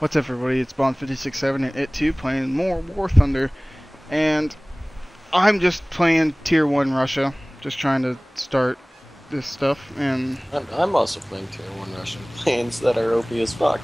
What's up, everybody? It's Bond567 and It 2 playing more War Thunder. And I'm just playing Tier 1 Russia. Just trying to start this stuff. And I'm, I'm also playing Tier 1 Russian planes that are OP as fuck.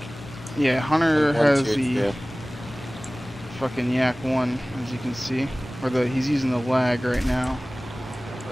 yeah, Hunter has the two. fucking Yak 1, as you can see. Or the he's using the lag right now.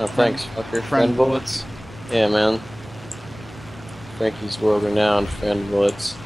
Oh, thanks, fucker. friend bullets? Yeah, man. Frankie's world renowned friend bullets.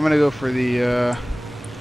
I'm gonna go for the, uh,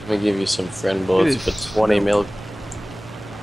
Let me give you some friend bullets it's 20 mil.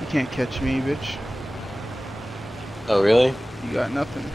you can't catch me, bitch. Oh, really? You got nothing.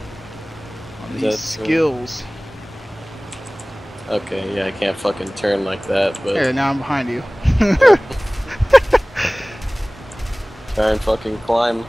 On Is these skills. Okay, yeah, I can't fucking turn like that, but There, now I'm behind you. try and fucking climb.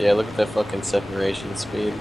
Yeah, look at that fucking separation speed.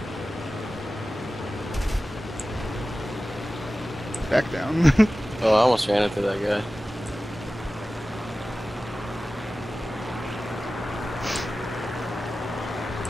Back down. Oh, I almost ran into that guy.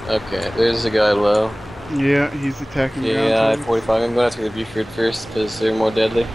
Okay, there's a guy low. yeah, he's attacking me. Yeah, 45. I'm going after the Buford first because they're more deadly.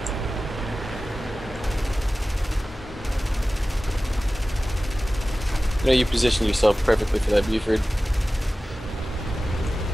You know, you positioned yourself perfectly for that Buford.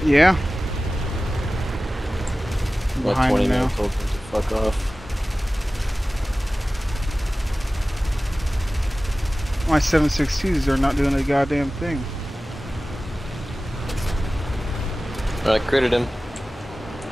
Yeah. I'm behind 20 him now. told him to fuck off. My 762s are not doing a goddamn thing. I critted him.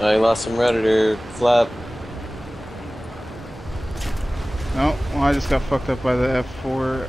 I lost some Redditor flap. Oh, well, I just got fucked up by the F4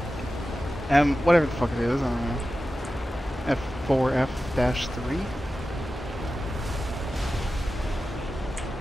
M, whatever the fuck it is, I don't know. F4F-3?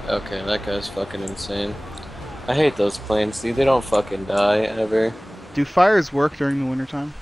Okay, that guy's fucking insane. I hate those planes, dude. They don't fucking die ever. Do fires work during the wintertime?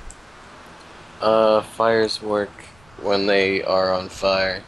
Uh, fires work when they are on fire.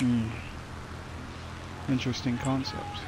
Hmm. Interesting concept.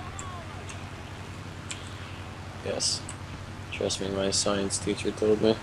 Yes. Trust me, my science teacher told me.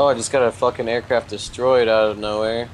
Oh, I just got a fucking aircraft destroyed out of nowhere.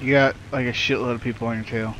You got like a shitload of people on your tail.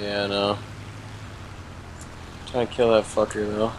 Yeah, I know. Trying to kill that fucker though.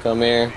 Come here.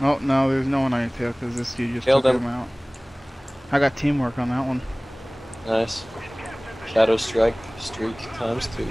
Oh, no, there's no one on your tail because this dude just Killed took him. him out. I got teamwork on that one. Nice. Shadow Strike streak times two.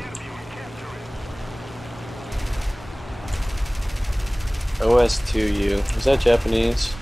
OS2U. Is that Japanese?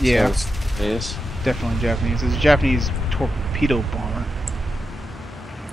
Yeah, Japanese. definitely Japanese. It's a Japanese torpedo bomber.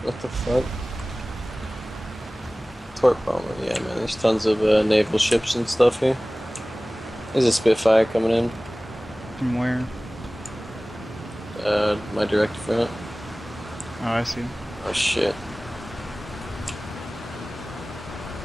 What the fuck? Torp bomber, yeah man. There's tons of uh, naval ships and stuff here. There's a Spitfire coming in. From where? Uh, my direct front. Oh, I see. Oh shit.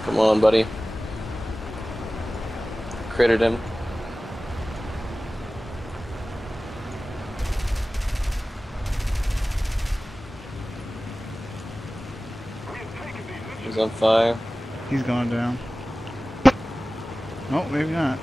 Come on, buddy. Crittered him. He's on fire. He's going down. Oh, maybe not.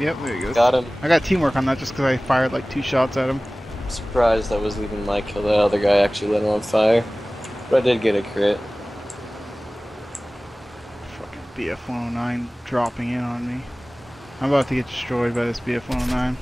Yep, there he goes. Got him. I got teamwork on that just because I fired like two shots at him. Surprised that was even my kill. That other guy actually lit him on fire. But I did get a crit. Fucking BF 109 dropping in on me. I'm about to get destroyed by this BF 109.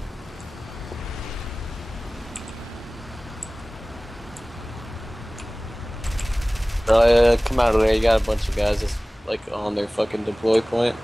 Uh, come out of there. You got a bunch of guys that's like on their fucking deploy point.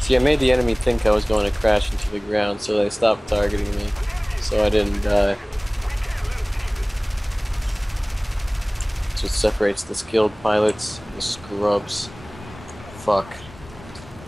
See, I made the enemy think I was going to crash into the ground, so they stopped targeting me, so I didn't die. That's what separates the skilled pilots and the scrubs. Fuck.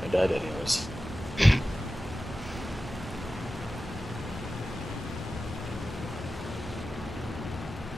I died anyways.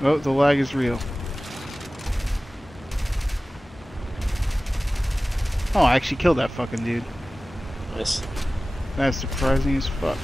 Oh, the lag is real. Oh, I actually killed that fucking dude. Nice. That's surprising as fuck.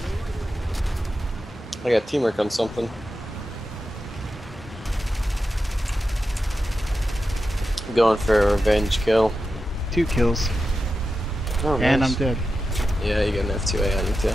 I got teamwork on something. Going for a revenge kill. two kills, Oh, and nice. I'm dead. Yeah, you got an F2A on you too.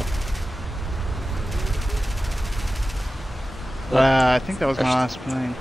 Uh, I think that was my last plane.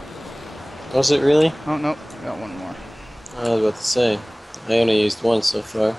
Was it really? Oh no, got one more. I was about to say. I only used one so far.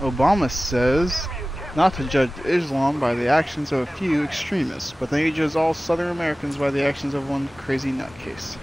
Obama says not to judge Islam by the actions of a few extremists, but they judge all Southern Americans by the actions of one crazy nutcase.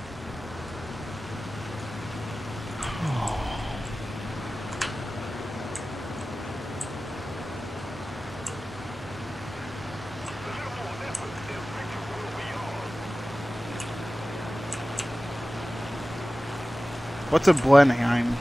What's a Blenheim?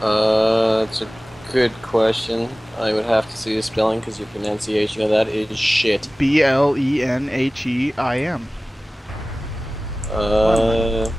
Uh, it's a good question. I would have to see the spelling because your pronunciation of that is shit. B L E N H E I M. Uh,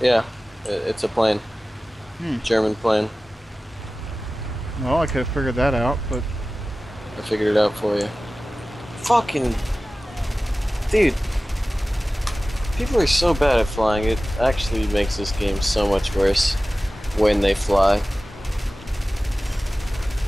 yeah, it's a plane. Hmm. German plane. Well, I could have figured that out, but I figured it out for you. Fucking. Dude. People are so bad at flying, it actually makes this game so much worse when they fly.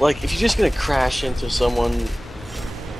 Like, if you're just gonna crash into someone,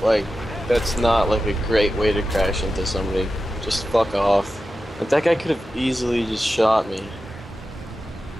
like, that's not like a great way to crash into somebody. Just fuck off. Like, that guy could have easily just shot me.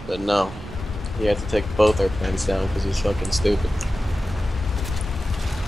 But no. He had to take both our planes down because he's fucking stupid.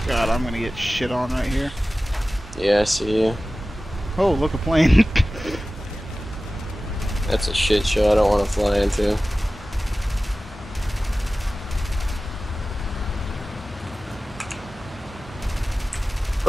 God, I'm gonna get shit on right here. Yeah, I see you. Oh, look, a plane. That's a shit show I don't want to fly into.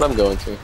But I'm going to.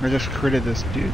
I just critted this dude.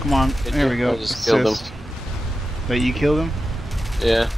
Come on, Did there you? we go. I just killed him. Assist. That you killed him? Yeah.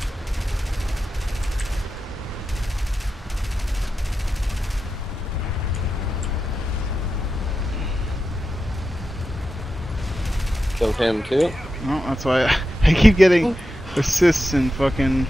Killed him too. Well, that's why I, I keep getting assists and fucking.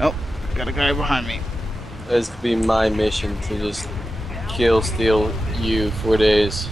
Oh, got a guy behind me. That's to be my mission to just kill, steal you four days.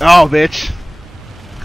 Oh, bitch.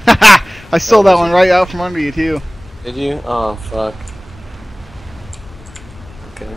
I stole That that one right out from under you, too. Did you? Oh fuck. Okay.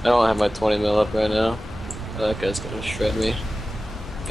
I don't have my 20 mil up right now. That guy's gonna shred me.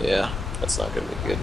Yeah, that's not gonna be good.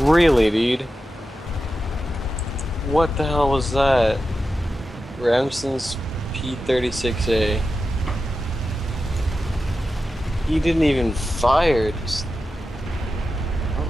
Really, dude? What the hell was that? Ramson's P36A. He didn't even fire. Just...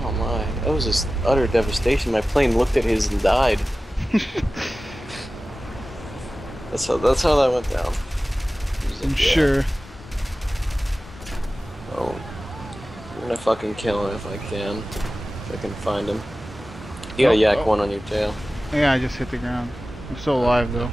Oh my, that was just utter devastation. My plane looked at his and died. That's how that's how that went down. Was I'm yeah. sure. Oh, I'm gonna fucking kill him if I can. If I can find him. You got Oh, a yak oh. one on your tail. Yeah, I just hit the ground. I'm still alive, though.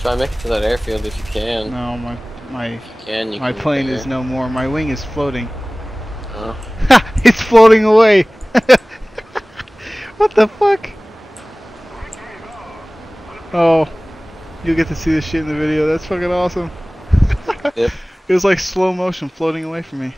Try and make it to that airfield if you can. No, my my you can, you my can plane is no more. My wing is floating. Oh. it's floating away. what the fuck? Oh, you'll get to see this shit in the video. That's fucking awesome. Yep. It was like slow motion floating away from me.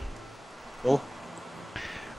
Cool.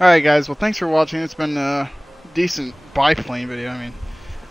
Alright guys, well thanks for watching. It's been a decent biplane video. I mean,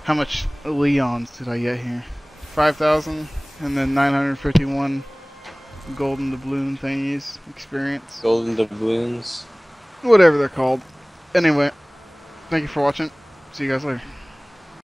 how much Lions did I get here? 5,000 and then 951 golden doubloon thingies experience. Golden doubloons. Whatever they're called. Anyway, thank you for watching. See you guys later.